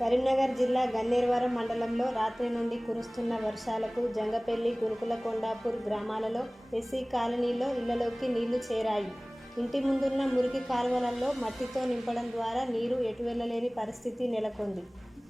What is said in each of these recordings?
కరీంనగర్ జిల్లా గన్నేరువరం మండలంలో రాత్రి నుండి కురుస్తున్న వర్షాలకు జంగపెల్లి గురుకుల కొండాపూర్ గ్రామాలలో ఎస్సీ కాలనీలో ఇళ్ళలోకి నీళ్ళు చేరాయి. ఇంటి ముందున్న మురికి కాలువలలో మట్టితో నింపడం ద్వారా నీరు ఎటు వెళ్ళలేని పరిస్థితి నెలకొంది.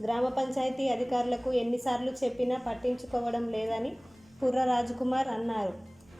గ్రామ పంచాయతీ అధికారులకు ఎన్నిసార్లు చెప్పినా పట్టించుకోవడం లేదని పుర్ర రాజకుమార్ అన్నారు.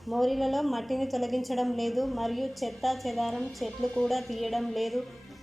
మోరీలలో మట్టిని తొలగించడం లేదు మరియు చెత్త చెదారం చెట్లు కూడా తీయడం లేదు.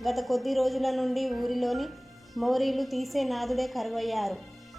గత కొద్ది రోజుల నుండి ఊరిలోని మోరీలు తీసే నాదుడే కరువయ్యారు.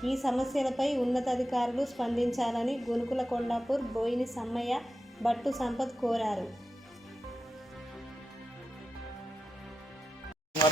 ఈ సమస్యలపై ఉన్నతాధికారులు స్పందించాలని గునుకుల కొండాపూర్ బోయిని సమ్మయ్య బట్టు సంపత్ కోరారు.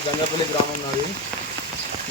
గంగపల్లి గ్రామం నాది.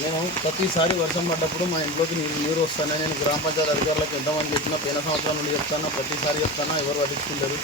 నేను ప్రతిసారి వర్షం పడ్డప్పుడు మా ఇంట్లోకి నీరు నీరు వస్తాను నేను గ్రామ పంచాయతీ అధికారులకు ఎంతమంది చెప్పినా పోయిన సంవత్సరం నుండి చెప్తాను ప్రతిసారి చెప్తాను ఎవరు పట్టించుకుంటారు?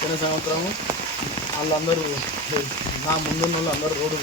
పోయిన సంవత్సరం వాళ్ళందరూ నా ముందున్న వాళ్ళు అందరూ రోడ్డు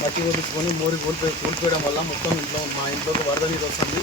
మట్టి కొట్టించుకొని మోరి కూలిపోయి కోల్పోయడం వల్ల మొత్తం ఇంట్లో మా ఇంట్లోకి వరద నీరు వస్తుంది.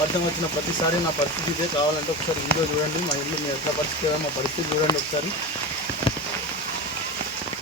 వర్షం వచ్చిన ప్రతిసారి నా పరిస్థితి ఇదే. కావాలంటే ఒకసారి ఇంట్లో చూడండి. మా ఇల్లు మీ ఎట్లా పరిస్థితి మా పరిస్థితి చూడండి ఒకసారి.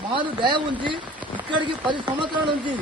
మాది దయ ఉంచి ఇక్కడికి పది సంవత్సరాల నుంచి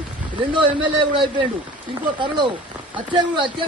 రెండో ఎమ్మెల్యే కూడా అయిపోయాడు. ఇంకో తరలో వచ్చే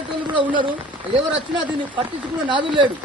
కూడా కూడా ఉన్నారు. ఎవరు వచ్చినా దీన్ని పట్టించుకునే నాదు లేడు.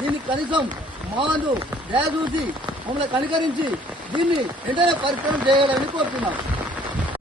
దీన్ని కనీసం మాను దయ చూసి మమ్మల్ని కనికరించి దీన్ని వెంటనే పరిష్కారం చేయాలని కోరుతున్నాం.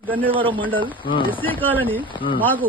గన్నేవరం మండల్ ఎస్సీ కాలనీ మాకు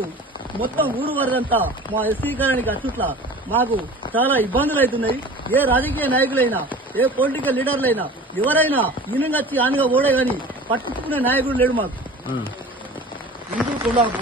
మొత్తం ఊరు వరదంతా మా ఎస్సీ కాలనీకి అచ్చుట్ల మాకు చాలా ఇబ్బందులు అవుతున్నాయి. ఏ రాజకీయ నాయకులైనా ఏ పొలిటికల్ లీడర్లైనా ఎవరైనా ఈయనగా వచ్చి ఆనగా ఓడే గాని పట్టించుకునే నాయకుడు లేడు మాకు. హిందూ కొండాపు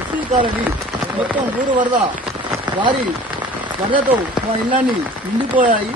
ఎస్సీ కాలనీ మొత్తం ఊరు వరద వారి వరదతో మా ఇళ్ళని నిండిపోయాయి.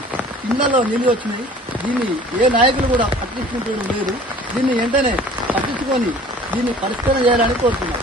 ఇళ్ళలో నీళ్ళు వచ్చినాయి. దీన్ని ఏ నాయకులు కూడా పట్టించుకుంటూ లేరు దీన్ని వెంటనే పట్టించుకొని దీన్ని పరిష్కారం చేయాలని కోరుతున్నాం.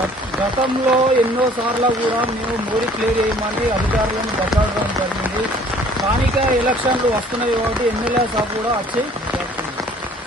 గత- గతంలో ఎన్నో సార్లు కూడా మేము మోరీ క్లియర్ చేయమని అధికారులను బట్లాడడం జరిగింది. స్థానిక ఎలక్షన్లు వస్తున్నాయి కాబట్టి ఎమ్మెల్యే సాబ్ కూడా వచ్చి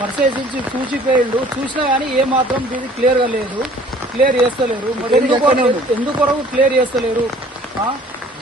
పరిశీలించి చూసిపోయిండు చూసినా కానీ ఏ మాత్రం ఇది క్లియర్గా లేదు. క్లియర్ చేస్తలేరు. మరి ఎందుకు ఎందుకొరకు క్లియర్ చేస్తలేరు?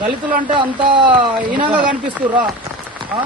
దళితులు అంటే అంత హీనంగా కనిపిస్తుర్రా? ఆ?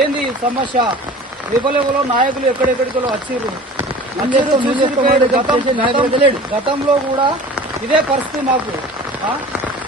ఏంది సమస్య రేపలేవలో నాయకులు ఎక్కడెక్కడికో వచ్చిర్రు. గతంలో కూడా ఇదే పరిస్థితి మాకు?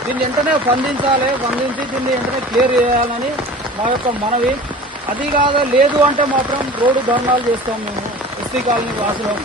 దీన్ని వెంటనే స్పందించాలి స్పందించి దీన్ని వెంటనే క్లియర్ చేయాలని మా యొక్క మనవి. అది కాదు లేదు అంటే మాత్రం రోడ్డు ధర్నాలు చేస్తాం మేము. ఎస్పీ కాలనీ వాసులం?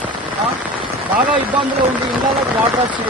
బాగా ఇబ్బందులు ఉంది. ఇళ్ళకి వాటర్ వచ్చి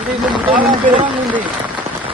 ఇది బాగా ఉంది.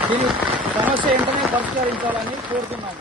దీని సమస్య వెంటనే పరిష్కరించాలని కోరుతున్నాము